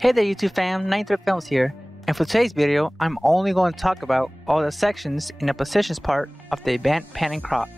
Hey there YouTube fam, 93 Filmz here, and for today's video, I'm only going to talk about all the sections in the positions part of the event pan and crop,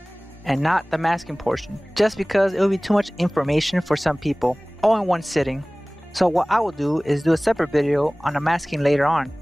and not the masking portion, just because it will be too much information for some people, all in one sitting. So what I will do is do a separate video on the masking later on.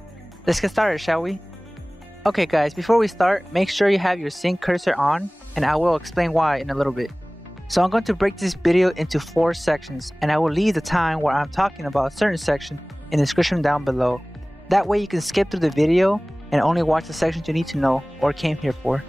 Let's get started, shall we? Okay guys, before we start, make sure you have your sync cursor on, and I will explain why in a little bit. So I'm going to break this video into four sections and I will leave the time where I'm talking about a certain section in the description down below. That way you can skip through the video and only watch the sections you need to know or came here for.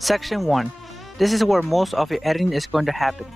Section 1. This is where most of your editing is going to happen.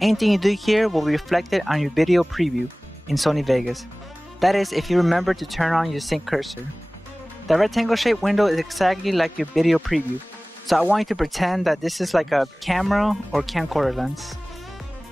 Anything you do here will be reflected on your video preview in Sony Vegas. That is if you remember to turn on your sync cursor. The rectangle shaped window is exactly like your video preview so I want you to pretend that this is like a camera or camcorder lens.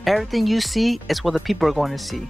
Everything you see is what the people are going to see.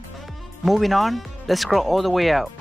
Moving on, let's scroll all the way out.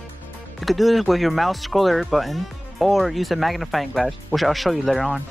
You could do this with your mouse scroller button or use a magnifying glass, which I'll show you later on.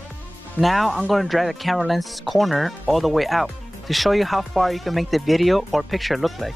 Now I'm going to drag the camera lens corner all the way out to show you how far you can make the video or picture look like.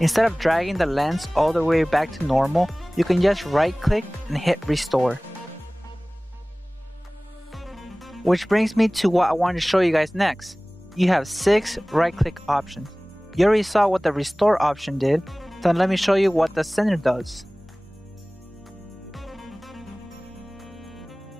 Instead of dragging the lens all the way back to normal, you can just right click and hit restore. Which brings me to what I wanted to show you guys next. You have 6 right click options. You already saw what the restore option did, so let me show you what the center does.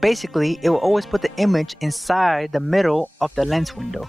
Basically, it will always put the image inside the middle of the lens window.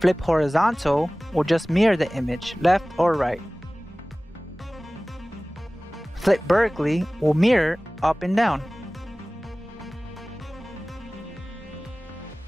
Flip horizontal will just mirror the image, left or right. Flip vertically will mirror up and down.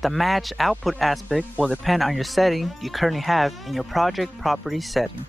The match output aspect will depend on your setting you currently have in your project property setting.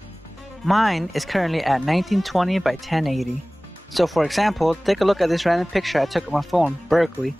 Mine is currently at 1920 by 1080. So for example, take a look at this random picture I took on my phone, Berkeley.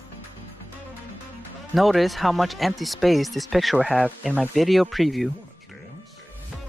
Notice how much empty space this picture will have in my video preview.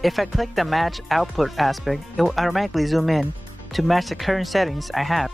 If I click the match output aspect, it will automatically zoom in to match the current settings I have.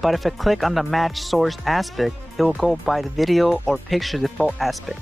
But if I click on the match source aspect, it will go by the video or picture default aspect.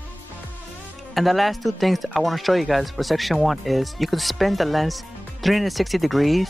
And the last two things I want to show you guys for section 1 is you can spin the lens 360 degrees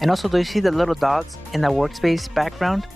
and also do you see the little dots in the workspace background?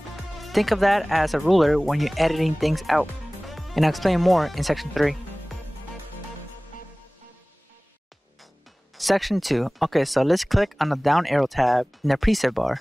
Think of that as a ruler when you're editing things out. And I'll explain more in section 3. Section 2. Okay, so let's click on the down arrow tab in the preset bar.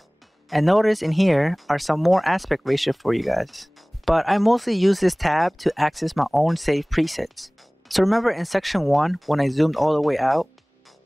And notice in here are some more aspect ratio for you guys. But I mostly use this tab to access my own saved presets. So remember in section 1 when I zoomed all the way out?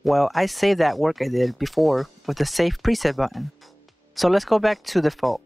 Well, I saved that work I did before with the save preset button. So let's go back to default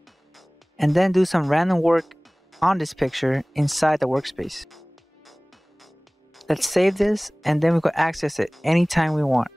and then do some random work on this picture inside the workspace. Let's save this and then we can access it anytime we want.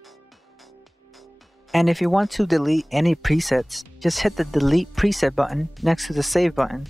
And if you want to delete any presets, just hit the delete preset button next to the save button.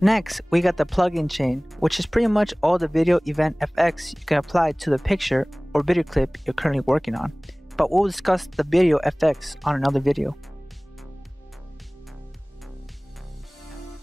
Next, we got the plugin chain, which is pretty much all the video event FX you can apply to the picture or video clip you're currently working on. But we'll discuss the video FX on another video.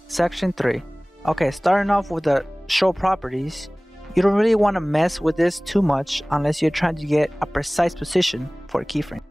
Section 3. Okay, starting off with the show properties, you don't really want to mess with this too much unless you're trying to get a precise position for a keyframe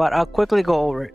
but I'll quickly go over it.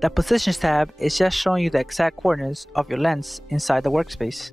The Positions tab is just showing you the exact coordinates of your lens inside the workspace.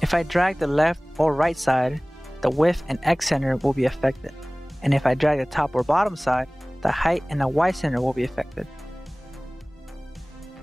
If I drag the left or right side, the width and X center will be affected. And if I drag the top or bottom side, the height and the Y center will be affected.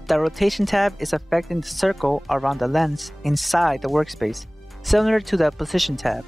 The Rotation tab is affecting the circle around the lens inside the workspace, similar to the Position tab.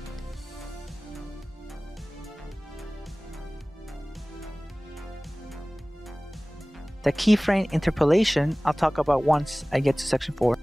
The keyframe interpolation I'll talk about once I get to section 4.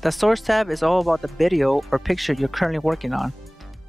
The source tab is all about the video or picture you're currently working on.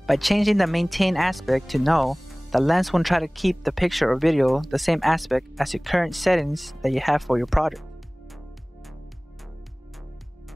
By changing the maintain aspect to no, the lens won't try to keep the picture or video the same aspect as your current settings that you have for your project.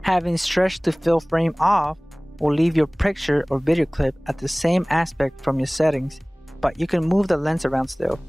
Having stretch to fill frame off will leave your picture or video clip at the same aspect from your settings, but you can move the lens around still.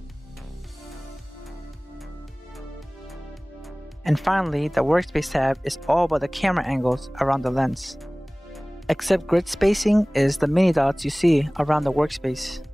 And finally, the workspace tab is all about the camera angles around the lens. Except grid spacing is the mini dots you see around the workspace.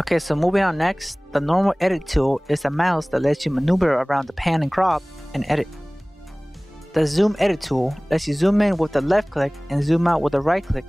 Okay, so moving on next, the normal edit tool is a mouse that lets you maneuver around the pan and crop and edit. The zoom edit tool lets you zoom in with the left click and zoom out with the right click.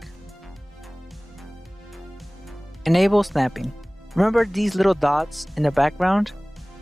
Enable snapping. Remember these little dots in the background?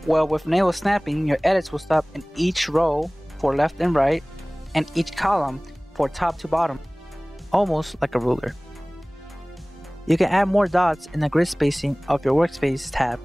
Well, with enable snapping, your edits will stop in each row for left and right and each column for top to bottom, almost like a ruler. You can add more dots in the grid spacing of your workspace tab.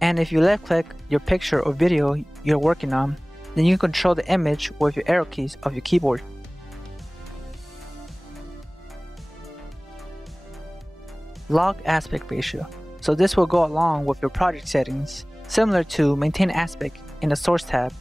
And if you left click your picture or video you're working on, then you can control the image with your arrow keys of your keyboard. Lock aspect ratio. So this will go along with your project settings, similar to maintain aspect in the source tab.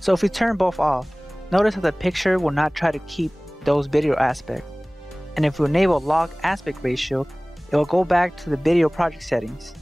So if we turn both off, notice how the picture will not try to keep those video aspects. And if we enable lock aspect ratio, it will go back to the video project settings.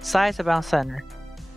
Size about center.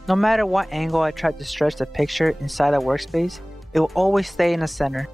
No matter what angle I try to stretch the picture inside the workspace, it will always stay in the center.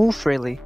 Move freely.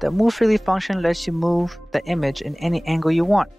The move freely function lets you move the image in any angle you want.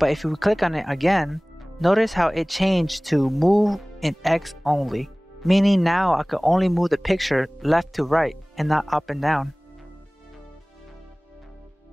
But if you click on it again, notice how it changed to move in X only, meaning now I can only move the picture left to right and not up and down.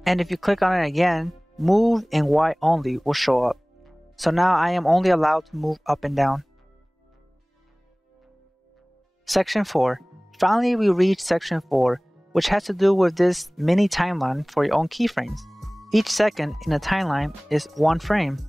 And if you click on it again, move in Y only will show up. So now I am only allowed to move up and down. Section 4 Finally, we reach section 4, which has to do with this mini timeline for your own keyframes. Each second in a timeline is one frame,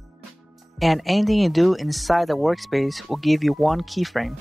and anything you do inside the workspace will give you one keyframe.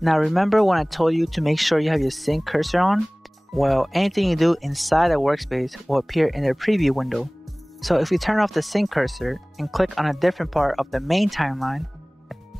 Now remember when I told you to make sure you have your sync cursor on? Well, anything you do inside the workspace will appear in the preview window. So if we turn off the sync cursor and click on a different part of the main timeline,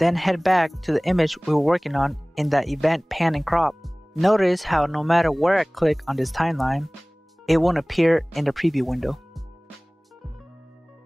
then head back to the image we were working on in that event pan and crop. Notice how no matter where I click on this timeline, it won't appear in the preview window.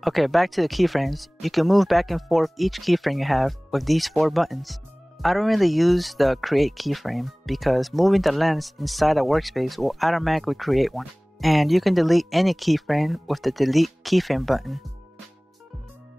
Okay, back to the keyframes. You can move back and forth each keyframe you have with these four buttons. I don't really use the create keyframe because moving the lens inside a workspace will automatically create one. And you can delete any keyframe with the delete keyframe button.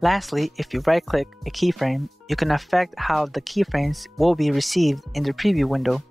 Lastly, if you right click a keyframe, you can affect how the keyframes will be received in the preview window.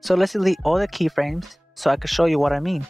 So let's delete all the keyframes so I can show you what I mean.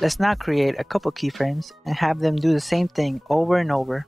Let's now create a couple keyframes and have them do the same thing over and over.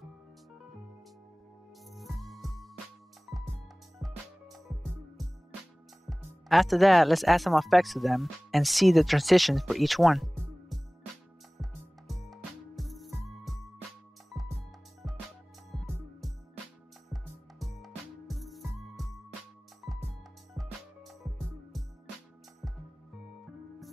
After that, let's add some effects to them and see the transitions for each one.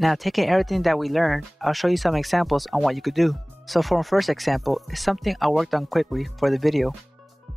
Now taking everything that we learned, I'll show you some examples on what you could do. So for our first example, it's something I worked on quickly for the video.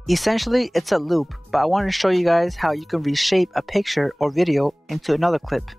Essentially, it's a loop, but I want to show you guys how you can reshape a picture or video into another clip.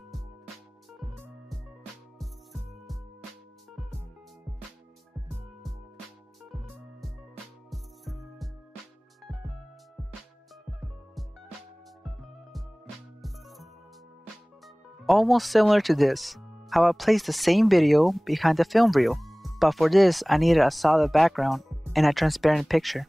Almost similar to this, how I placed the same video behind the film reel, but for this I needed a solid background and a transparent picture.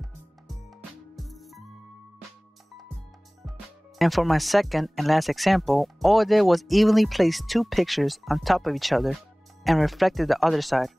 And for my second and last example, all I did was evenly place two pictures on top of each other and reflected the other side.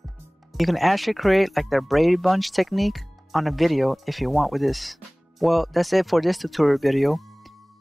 You can actually create like the Brady Bunch technique on a video if you want with this. Well, that's it for this tutorial video.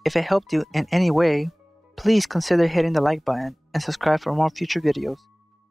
If it helped you in any way, Please consider hitting the like button and subscribe for more future videos.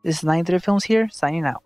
This is 93 Filmz here, signing out.